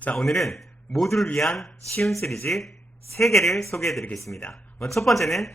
자, 오늘은 모두를 위한 쉬운 시리즈 3개를 소개해 드리겠습니다. 어, 첫 번째는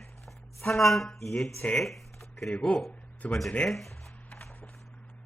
상황 이해책, 그리고 두 번째는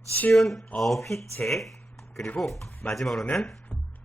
쉬운 어휘책, 그리고 마지막으로는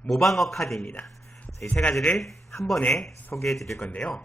모방어 카드입니다. 이 세 가지를 한 번에 소개해 드릴 건데요.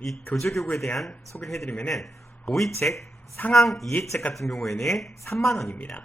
이 교재교구에 대한 소개를 해드리면은 오이책, 상황 이해책 같은 경우에는 3만원입니다.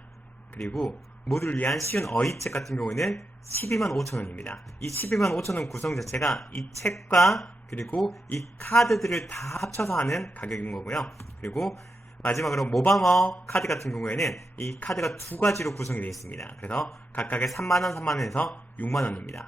그리고 모두를 위한 쉬운 어휘책 같은 경우에는 12만 5천원입니다. 이 12만 5천원 구성 자체가 이 책과 그리고 이 카드들을 다 합쳐서 하는 가격인 거고요. 그리고 마지막으로 모방어 카드 같은 경우에는 이 카드가 두 가지로 구성이 되어 있습니다. 그래서 각각의 3만원, 3만원에서 6만원입니다.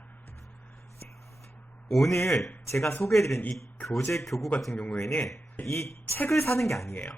오늘 제가 소개해드린 이 교재 교구 같은 경우에는 이 책을 사는 게 아니에요.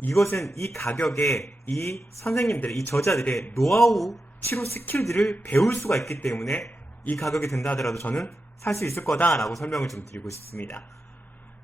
이것은 이 가격에 이 선생님들의, 이 저자들의 노하우, 치료 스킬들을 배울 수가 있기 때문에 이 가격이 된다 하더라도 저는 살 수 있을 거다라고 설명을 좀 드리고 싶습니다.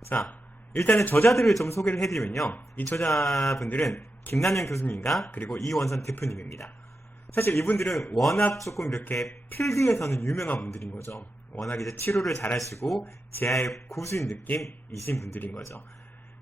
자, 일단은 저자들을 좀 소개를 해드리면요. 이 저자분들은 김난영 교수님과 그리고 이원선 대표님입니다. 사실 이분들은 워낙 조금 이렇게 필드에서는 유명한 분들인 거죠. 워낙 이제 치료를 잘 하시고 제아의 고수인 느낌이신 분들인 거죠.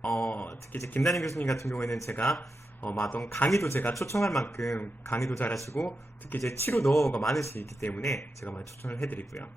어, 특히 이제 김단영 교수님 같은 경우에는 제가 어, 마동 강의도 제가 초청할 만큼 강의도 잘하시고 특히 이제 치료 노하우가 많으시기 때문에 제가 많이 초청을 해드리고요.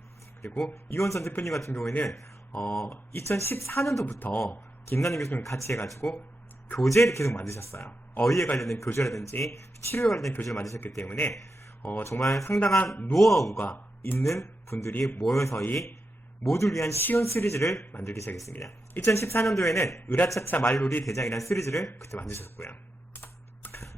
그리고 이원선 대표님 같은 경우에는 어, 2014년도부터 김단영 교수님 같이 해가지고 교재를 계속 만드셨어요. 어휘에 관련된 교재라든지 치료에 관련된 교재를 만드셨기 때문에 어, 정말 상당한 노하우가 있는 분들이 모여서 이 모두를 위한 쉬운 시리즈를 만들기 시작했습니다. 2014년도에는 으라차차 말놀이 대장이라는 시리즈를 그때 만드셨고요.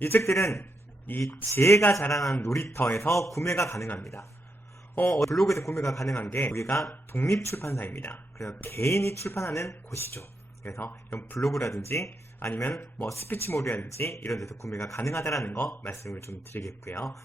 이 책들은 이 지혜가 자랑한 놀이터에서 구매가 가능합니다. 어, 블로그에서 구매가 가능한 게 여기가 독립 출판사입니다. 그래서 개인이 출판하는 곳이죠. 그래서 이런 블로그라든지 아니면 뭐 스피치몰이라든지 이런 데서 구매가 가능하다라는 거 말씀을 좀 드리겠고요.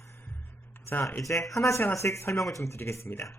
자, 이제 하나씩 하나씩 설명을 좀 드리겠습니다.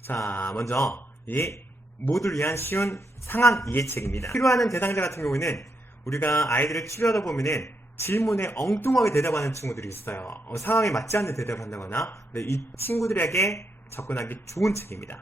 자, 먼저 이 모두를 위한 쉬운 상황 이해책입니다. 필요하는 대상자 같은 경우에는 우리가 아이들을 치료하다 보면은 질문에 엉뚱하게 대답하는 친구들이 있어요. 어, 상황에 맞지 않는 대답을 한다거나 근데 이 친구들에게 접근하기 좋은 책입니다.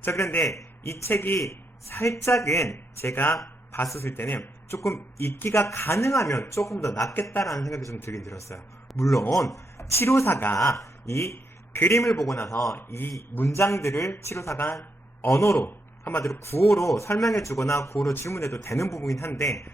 자, 그런데 이 책이 살짝은 제가 봤었을 때는 조금 읽기가 가능하면 조금 더 낫겠다라는 생각이 좀 들긴 들었어요. 물론 치료사가 이 그림을 보고 나서 이 문장들을 치료사가 언어로 한마디로 구어로 설명해 주거나 구어로 질문해도 되는 부분이긴 한데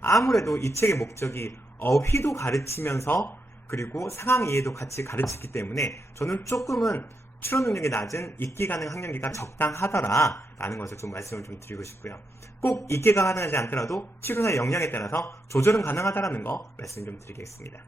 아무래도 이 책의 목적이 어휘도 가르치면서 그리고 상황 이해도 같이 가르치기 때문에 저는 조금은 추론 능력이 낮은 읽기 가능 학년기가 적당하더라 라는 것을 좀 말씀을 좀 드리고 싶고요. 꼭 읽기가 가능하지 않더라도 치료사의 역량에 따라서 조절은 가능하다라는 거 말씀 좀 드리겠습니다.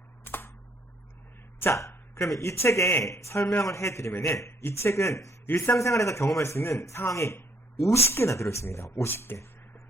자, 그러면 이 책에 설명을 해드리면은 이 책은 일상생활에서 경험할 수 있는 상황이 50개나 들어있습니다. 50개.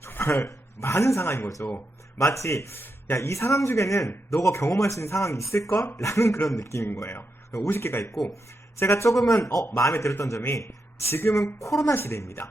정말 많은 상황인 거죠. 마치 야, 이 상황 중에는 너가 경험할 수 있는 상황이 있을걸? 라는 그런 느낌인 거예요. 50개가 있고 제가 조금은 어, 마음에 들었던 점이 지금은 코로나 시대입니다.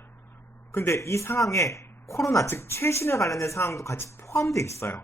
근데 이 상황에 코로나 즉 최신에 관련된 상황도 같이 포함되어 있어요.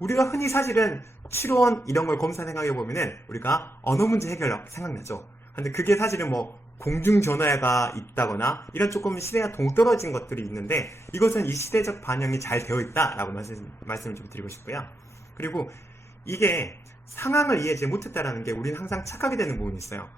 우리가 흔히 사실은 치료원 이런 걸 검사 생각해 보면은 우리가 언어 문제 해결 생각나죠. 근데 그게 사실은 뭐 공중전화가 있다거나 이런 조금 시대가 동떨어진 것들이 있는데 이것은 이 시대적 반영이 잘 되어 있다라고 말씀, 말씀을 좀 드리고 싶고요. 그리고 이게 상황을 이해하지 못했다라는 게 우리는 항상 착각이 되는 부분이 있어요.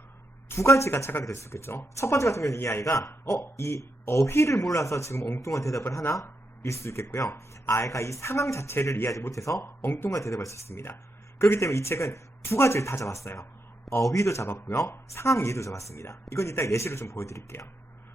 두 가지가 착각이 될 수 있겠죠. 첫 번째 같은 경우는 이 아이가 어, 이 어휘를 몰라서 지금 엉뚱한 대답을 하나? 일 수도 있겠고요. 아이가 이 상황 자체를 이해하지 못해서 엉뚱한 대답할 수 있습니다. 그렇기 때문에 이 책은 두 가지를 다 잡았어요. 어휘도 잡았고요. 상황 이해도 잡았습니다. 이건 이따 예시로 좀 보여드릴게요.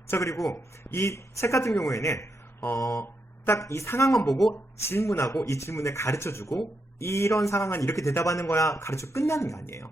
자, 그리고 이 책 같은 경우에는, 어, 딱 이 상황만 보고 질문하고 이 질문을 가르쳐 주고 이런 상황은 이렇게 대답하는 거야 가르쳐 끝나는 게 아니에요.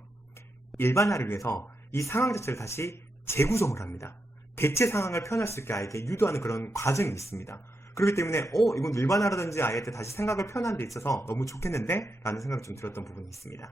일반화를 위해서 이 상황 자체를 다시 재구성을 합니다. 대체 상황을 표현할 수 있게 아이에게 유도하는 그런 과정이 있습니다. 그렇기 때문에 어 이건 일반화라든지 아이한테 다시 생각을 표현하는 데 있어서 너무 좋겠는데 라는 생각이 좀 들었던 부분이 있습니다.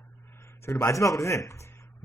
그리고 마지막으로는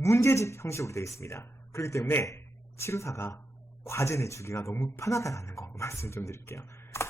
문제집 형식으로 되어 있습니다. 그렇기 때문에 치료사가 과제 내주기가 너무 편하다라는 거 말씀 좀 드릴게요.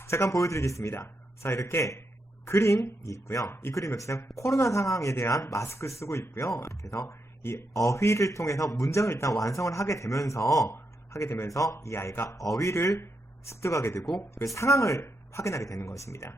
잠깐 보여드리겠습니다. 자 이렇게 그림이 있고요. 이 그림 역시나 코로나 상황에 대한 마스크 쓰고 있고요. 그래서 이 어휘를 통해서 문장을 일단 완성을 하게 되면서 하게 되면서 이 아이가 어휘를 습득하게 되고 그 상황을 확인하게 되는 것입니다.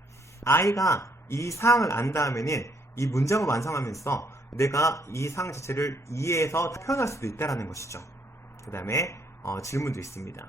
아이가 이 상황을 안 다음에는 이 문장을 완성하면서 내가 이 상황 자체를 이해해서 표현할 수도 있다라는 것이죠. 그 다음에 어, 질문도 있습니다.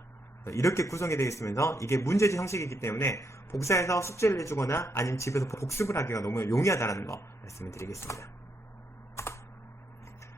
이렇게 구성이 되어 있으면서 이게 문제지 형식이기 때문에 복사해서 숙제를 해주거나 아니면 집에서 복습을 하기가 너무 용이하다는 거 말씀을 드리겠습니다.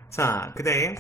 자, 그 다음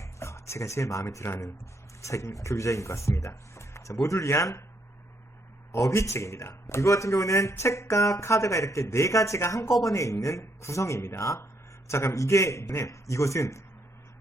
제가 제일 마음에 들어하는 책임 교육자인 것 같습니다. 자, 모두를 위한 어휘책입니다. 이거 같은 경우는 책과 카드가 이렇게 네 가지가 한꺼번에 있는 구성입니다. 자, 그럼 이게, 네, 이것은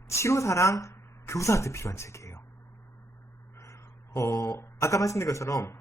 치료사랑 교사한테 필요한 책이에요. 어, 아까 말씀드린 것처럼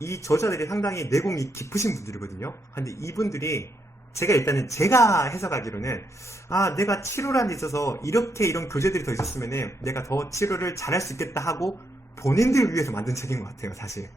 이 저자들이 상당히 내공이 깊으신 분들이거든요. 근데 이분들이 제가 일단은 제가 해석하기로는 아 내가 치료란 데 있어서 이렇게 이런 교재들이 더 있었으면은 내가 더 치료를 잘할 수 있겠다 하고 본인들을 위해서 만든 책인 것 같아요 사실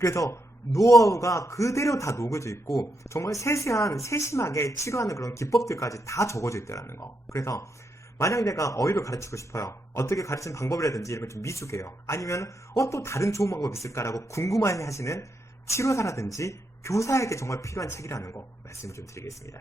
그래서 노하우가 그대로 다 녹여져 있고 정말 세세한 세심하게 치료하는 그런 기법들까지 다 적어져 있다는 거 그래서 만약 내가 어휘를 가르치고 싶어요 어떻게 가르치는 방법이라든지 이런 걸좀 미숙해요 아니면 어 또 다른 좋은 방법이 있을까라고 궁금해 하시는 치료사라든지 교사에게 정말 필요한 책이라는 거 말씀 좀 드리겠습니다.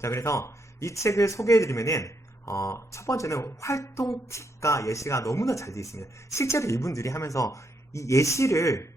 자, 그래서 이 책을 소개해드리면은, 어, 첫 번째는 활동 팁과 예시가 너무나 잘 되어 있습니다. 실제로 이분들이 하면서 이 예시를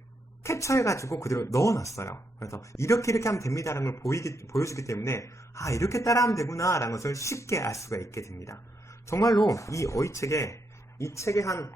캡처해가지고 그대로 넣어놨어요. 그래서 이렇게 이렇게 하면 됩니다라는 걸 보이기, 보여주기 때문에, 아, 이렇게 따라하면 되구나, 라는 것을 쉽게 알 수가 있게 됩니다. 정말로 이 어휘책에, 이 책의 한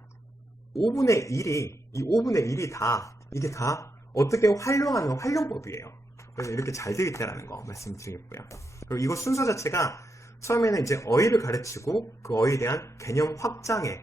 5분의 1이, 이 5분의 1이 다, 이게 다 어떻게 활용하는 활용법이에요. 그래서 이렇게 잘 되어 있다는 거 말씀드리겠고요. 그리고 이거 순서 자체가 처음에는 이제 어휘를 가르치고 그 어휘에 대한 개념 확장에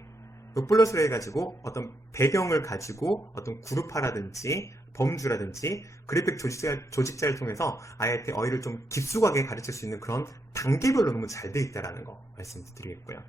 플러스로 해가지고 어떤 배경을 가지고 어떤 그룹화라든지 범주라든지 그래픽 조직자, 조직자를 통해서 아이한테 어휘를 좀 깊숙하게 가르칠 수 있는 그런 단계별로 너무 잘 되어 있다는 거 말씀드리겠고요.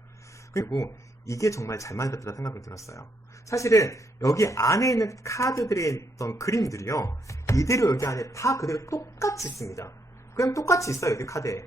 그리고 이게 정말 잘 만들었다 생각이 들었어요. 사실은 여기 안에 있는 카드들의 있던 그림들이요. 이대로 여기 안에 다 그대로 똑같이 있습니다. 그냥 똑같이 있어요, 여기 카드에.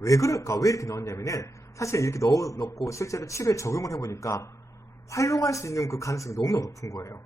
왜 그럴까? 왜 이렇게 넣었냐면은 사실 이렇게 넣어 놓고 실제로 칩에 적용을 해보니까 활용할 수 있는 그 가능성이 너무나 높은 거예요.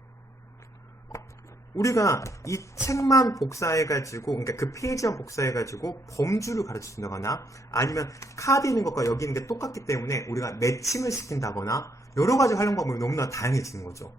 우리가 이 책만 복사해가지고, 그러니까 그 페이지만 복사해가지고 범주를 가르쳐 준다거나 아니면 카드 있는 것과 여기 있는 게 똑같기 때문에 우리가 매칭을 시킨다거나 여러 가지 활용 방법이 너무나 다양해지는 거죠.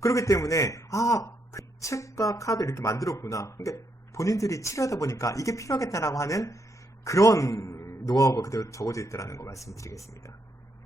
그렇기 때문에 아, 그 책과 카드 이렇게 만들었구나. 그러니까 본인들이 치료하다 보니까 이게 필요하겠다라고 하는 그런 노하우가 그대로 적어져 있다는 거 말씀드리겠습니다.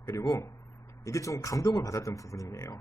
그리고 이게 좀 감동을 받았던 부분이에요.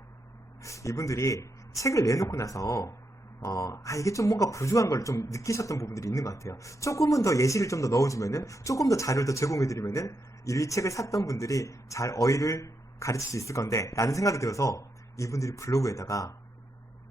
이분들이 책을 내놓고 나서 어, 아, 이게 좀 뭔가 부족한 걸 좀 느끼셨던 부분들이 있는 것 같아요. 조금은 더 예시를 좀 더 넣어주면은, 조금 더 자료를 더 제공해드리면은, 이 책을 샀던 분들이 잘 어휘를 가르칠 수 있을 건데 라는 생각이 들어서 이분들이 블로그에다가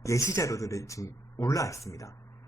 예시 자료들이 지금 올라 있습니다.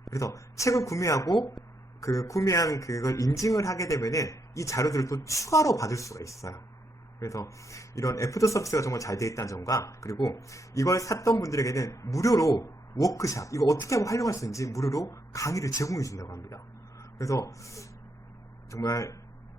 그래서 책을 구매하고 그 구매한 그걸 인증을 하게 되면은 이 자료들을 또 추가로 받을 수가 있어요. 그래서 이런 애프터 서비스가 정말 잘 되어 있다는 점과 그리고 이걸 샀던 분들에게는 무료로 워크샵 이거 어떻게 하면 활용할 수 있는지 무료로 강의를 제공해 준다고 합니다. 그래서 정말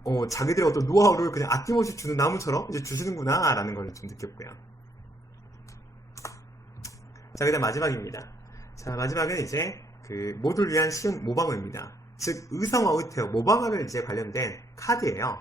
어, 자기들의 어떤 노하우를 그냥 아낌없이 주는 나무처럼 이제 주시는구나 라는 걸 좀 느꼈고요. 자, 그 다음 마지막입니다. 자, 마지막은 이제 그 모두를 위한 쉬운 모방어입니다. 즉, 의성어 의 태어, 모방어를 이제 관련된 카드예요.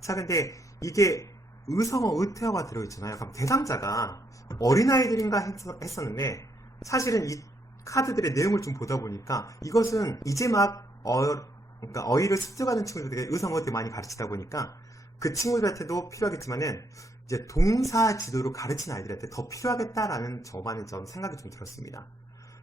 자, 근데 이게 의성어 의태어가 들어있잖아요. 그럼 대상자가 어린아이들인가 했었는데 사실은 이 카드들의 내용을 좀 보다 보니까 이것은 이제 막 어, 그러니까 어휘를 습득하는 친구들에게 의성어를 많이 가르치다 보니까 그 친구들한테도 필요하겠지만은 이제 동사 지도로 가르치는 아이들한테 더 필요하겠다라는 저만의 좀 생각이 좀 들었습니다.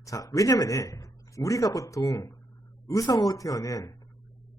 자, 왜냐면은 우리가 보통 의성어 태어는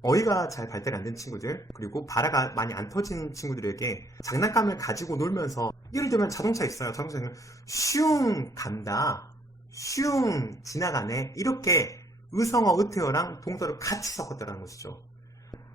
어휘가 잘 발달이 안 된 친구들 그리고 바라가 많이 안 터진 친구들에게 장난감을 가지고 놀면서 예를 들면 자동차 있어요. 자동차는 슝 간다, 슝 지나가네 이렇게 의성어 의태어랑 동사를 같이 섞었다는 것이죠.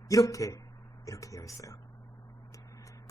이렇게 이렇게 되어 있어요.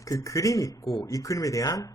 그 그림이 있고 이 그림에 대한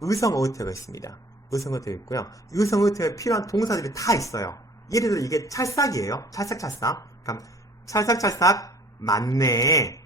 의성어 의태어가 있습니다. 의성어 의태어 있고요. 의성어 의태어에 필요한 동사들이 다 있어요. 예를 들어 이게 찰싹이에요. 찰싹찰싹. 그럼 찰싹찰싹 맞네.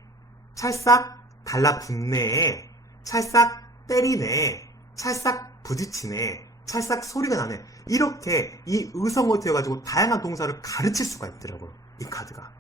찰싹 달라붙네, 찰싹 때리네, 찰싹 부딪히네, 찰싹 소리가 나네. 이렇게 이 의성어 되어가지고 다양한 동사를 가르칠 수가 있더라고요. 이 카드가.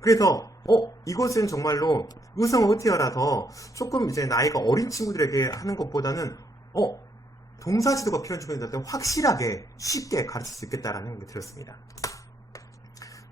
그래서 어 이것은 정말로 의성 어 티어라서 조금 이제 나이가 어린 친구들에게 하는 것보다는 어 동사 지도가 필요한 친구들한테 확실하게 쉽게 가르칠 수 있겠다라는 생각이 들었습니다.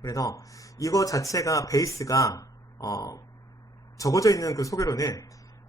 그래서 이거 자체가 베이스가 어, 적어져 있는 그 소개로는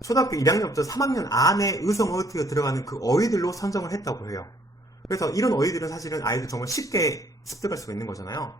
초등학교 1학년부터 3학년 안에 의성 어휘가 들어가는 그 어휘들로 선정을 했다고 해요. 그래서 이런 어휘들은 사실은 아이들 정말 쉽게 습득할 수가 있는 거잖아요.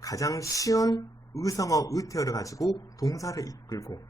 가장 쉬운 의성어 의태어를 가지고 동사를 이끌고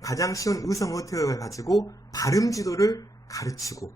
가장 쉬운 의성어 의태어를 가지고 발음 지도를 가르치고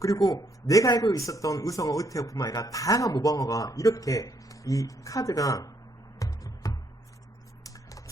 그리고 내가 알고 있었던 의성어 의태어뿐만 아니라 다양한 모방어가 이렇게 이 카드가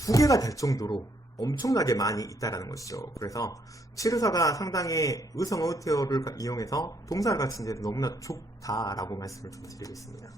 두 개가 될 정도로 엄청나게 많이 있다라는 것이죠. 그래서 치료사가 상당히 의성어 의태어를 이용해서 동사를 가르치는 데 너무나 좋다라고 말씀을 좀 드리겠습니다.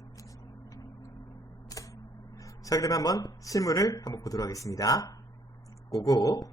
자, 그러면 한번 실물을 한번 보도록 하겠습니다. 고고.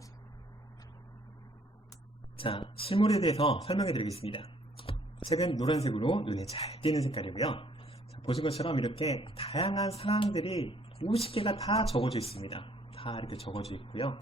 자, 실물에 대해서 설명해 드리겠습니다. 색은 노란색으로 눈에 잘 띄는 색깔이고요. 자, 보신 것처럼 이렇게 다양한 상황들이 50개가 다 적어져 있습니다. 다 이렇게 적어져 있고요.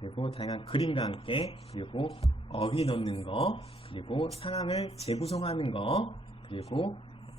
그리고 다양한 그림과 함께 그리고 어휘 넣는 거 그리고 상황을 재구성하는 거 그리고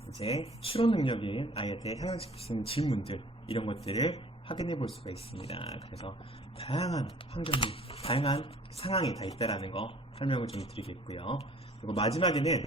이제 추론 능력인 아이한테 있는 질문들 이런 것들을 확인해 볼 수가 있습니다. 그래서 다양한 환경이 다양한 상황이 다 있다라는 거 설명을 좀 드리겠고요. 그리고 마지막에는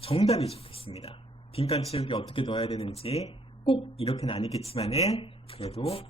정답이 적혀 있습니다. 빈칸 채우기 어떻게 넣어야 되는지 꼭 이렇게는 아니겠지만은 그래도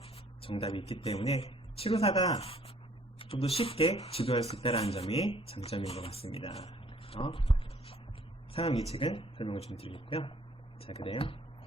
정답이 있기 때문에 치료사가 좀 더 쉽게 지도할 수 있다는 점이 장점인 것 같습니다. 어? 상황 예측은 설명을 좀 드리겠고요. 자, 그래요.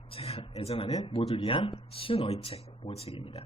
제가 애정하는 모두를 위한 쉬운 어휘책 5책입니다.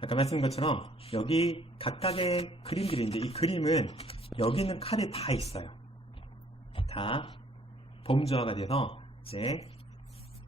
아까 말씀드린 것처럼 여기 각각의 그림들인데 이 그림은 여기 있는 카드에 다 있어요. 다 범주화가 돼서 이제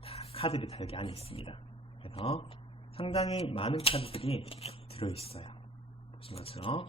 다 카드들이 다 여기 안에 있습니다. 그래서 상당히 많은 카드들이 들어있어요. 보신 것처럼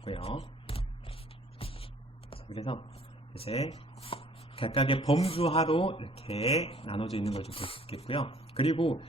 있고요. 그래서 이제 각각의 범주하로 이렇게 나눠져 있는 걸 좀 볼 수 있겠고요. 그리고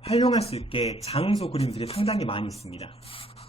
활용할 수 있게 장소 그림들이 상당히 많이 있습니다.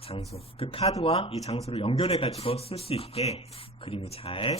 장소. 그 카드와 이 장소를 연결해 가지고 쓸 수 있게 그림이 잘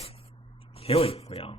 되어 있고요.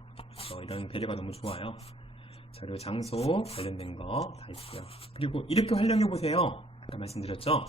이런 배려가 너무 좋아요. 자, 그리고 장소 관련된 거 다 있고요. 그리고 이렇게 활용해 보세요. 아까 말씀드렸죠?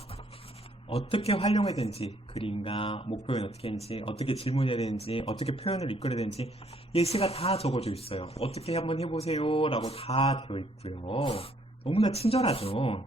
어떻게 활용해야 되는지, 그림과 목표는 어떻게 했는지, 어떻게 질문해야 되는지, 어떻게 표현을 이끌어야 되는지, 예시가 다 적어져 있어요. 어떻게 한번 해보세요. 라고 다 되어 있고요. 너무나 친절하죠.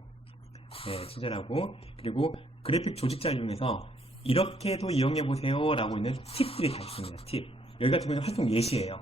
네, 친절하고. 그리고 그래픽 조직자를 이용해서 이렇게도 이용해 보세요. 라고 있는 팁들이 다 있습니다. 팁. 여기 같은 경우는 활동 예시예요.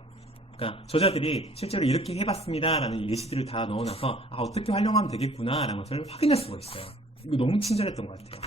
그러니까 저자들이 실제로 이렇게 해봤습니다. 라는 예시들을 다 넣어놔서 아, 어떻게 활용하면 되겠구나. 라는 것을 확인할 수가 있어요. 이거 너무 친절했던 것 같아요.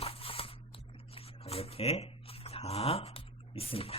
이렇게 다 있습니다.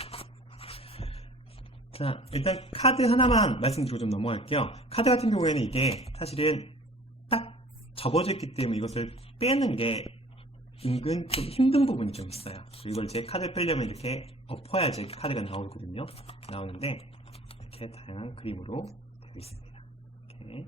자, 일단 카드 하나만 말씀드리고 좀 넘어갈게요. 카드 같은 경우에는 이게 사실은 딱 접어져 있기 때문에 이것을 빼는 게 은근 좀 힘든 부분이 좀 있어요. 이걸 제 카드를 빼려면 이렇게 엎어야지 카드가 나오거든요. 나오는데 이렇게 다양한 그림으로 되어 있습니다. 이렇게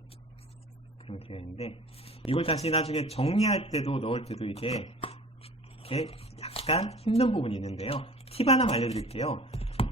그림이 되어 있는데 이걸 다시 나중에 정리할 때도 넣을 때도 이게 이렇게 약간 힘든 부분이 있는데요. 팁 하나 알려드릴게요.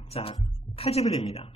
자, 칼집을 냅니다.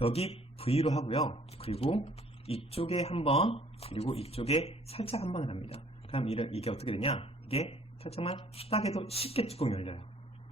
여기 V로 하고요. 그리고 이쪽에 한 번 그리고 이쪽에 살짝 한 번을 합니다. 그럼 이런, 이게 어떻게 되냐? 이게 살짝만 딱 해도 쉽게 뚜껑 열려요.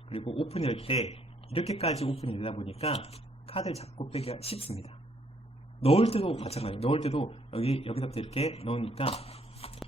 그리고 오픈 열 때 이렇게까지 오픈이 되다 보니까 카드를 잡고 빼기가 쉽습니다. 넣을 때도 마찬가지예요. 넣을 때도 여기, 여기서부터 이렇게 넣으니까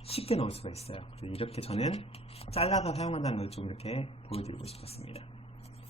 쉽게 넣을 수가 있어요. 그래서 이렇게 저는 잘라서 사용한다는 걸 좀 이렇게 보여드리고 싶었습니다.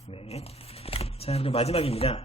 네. 자, 그리고 마지막입니다.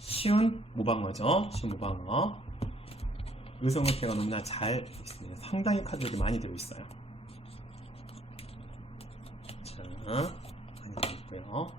쉬운 모방어죠. 쉬운 모방어. 의성어태가 너무나 잘 있습니다. 상당히 카드들이 많이 들어있어요. 자, 들어있고요.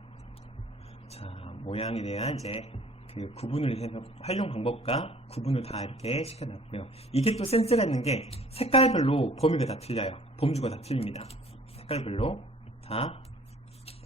자, 모양에 대한 이제 그그 구분을 해서 활용 방법과 구분을 다 이렇게 시켜놨고요. 이게 또 센스가 있는 게 색깔별로 범위가 다 틀려요. 범주가 다 틀립니다. 색깔별로 다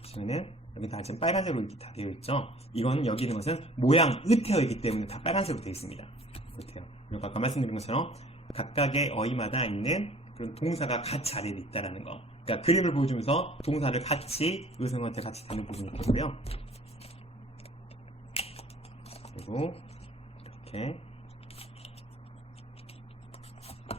보시면은 여기 다 지금 빨간색으로 이렇게 다 되어 있죠. 이건 여기 있는 것은 모양 으태어이기 때문에 다 빨간색으로 되어 있습니다. 으태어. 그리고 아까 말씀드린 것처럼 각각의 어휘마다 있는 그런 동사가 같이 아래에 있다라는 거. 그러니까 그림을 보여주면서 동사를 같이 의성한테 같이 다는 부분이 있겠고요. 그리고 이렇게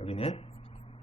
여기는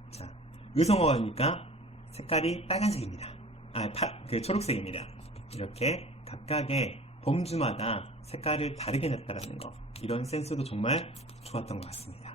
자 의성어니까 색깔이 빨간색입니다. 아, 파, 그 초록색입니다. 이렇게 각각의 범주마다 색깔을 다르게 냈다라는 거 이런 센스도 정말 좋았던 것 같습니다.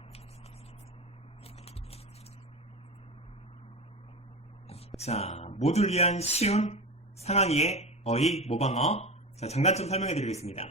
자, 모두를 위한 쉬운 상황이의 어휘 모방어. 자, 장단점 설명해 드리겠습니다.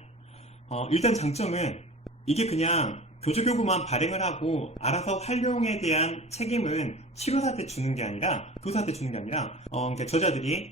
어, 일단 장점은 이게 그냥 교조교구만 발행을 하고 알아서 활용에 대한 책임은 치료사한테 주는 게 아니라 교사한테 주는 게 아니라 어, 그러니까 저자들이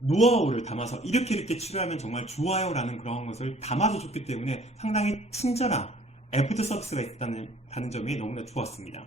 노하우를 담아서 이렇게 이렇게 치료하면 정말 좋아요라는 그런 것을 담아서 줬기 때문에 상당히 친절한 애프터 서비스가 있다는 다는 점이 너무나 좋았습니다.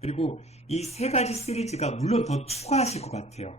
그리고 이 세 가지 시리즈가 물론 더 추가하실 것 같아요.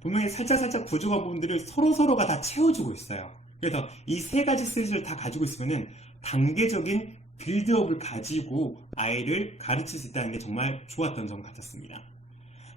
분명히 살짝살짝 구조가 부분들을 서로서로가 다 채워주고 있어요. 그래서 이 세 가지 시리즈를 다 가지고 있으면은 단계적인 빌드업을 가지고 아이를 가르칠 수 있다는 게 정말 좋았던 점 같았습니다.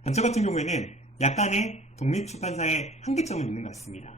단점 같은 경우에는 약간의 독립 출판사의 한계점은 있는 것 같습니다.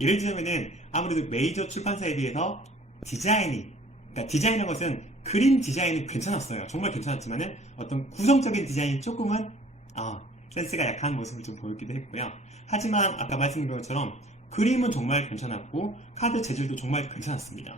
예를 들자면은 아무래도 메이저 출판사에 비해서 디자인이, 그러니까 디자인이라는 것은 그림 디자인이 괜찮았어요. 정말 괜찮았지만은 어떤 구성적인 디자인이 조금은 아, 센스가 약한 모습을 좀 보이기도 했고요. 하지만 아까 말씀드린 것처럼 그림은 정말 괜찮았고 카드 재질도 정말 괜찮았습니다.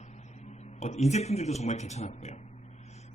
어, 인쇄품들도 정말 괜찮았고요.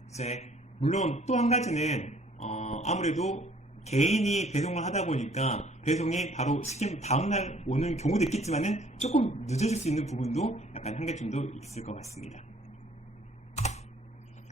이제 물론 또 한 가지는 어, 아무래도 개인이 배송을 하다 보니까 배송이 바로 시킨 다음날 오는 경우도 있겠지만은 조금 늦어질 수 있는 부분도 약간 한계점도 있을 것 같습니다.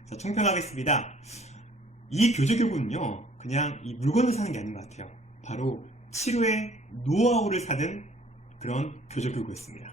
자, 총평하겠습니다. 이 교재교구는요, 그냥 이 물건을 사는 게 아닌 것 같아요. 바로 치료의 노하우를 사는 그런 교재교구였습니다.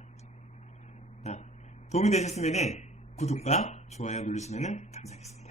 자, 도움이 되셨으면 구독과 좋아요 누르시면 감사하겠습니다.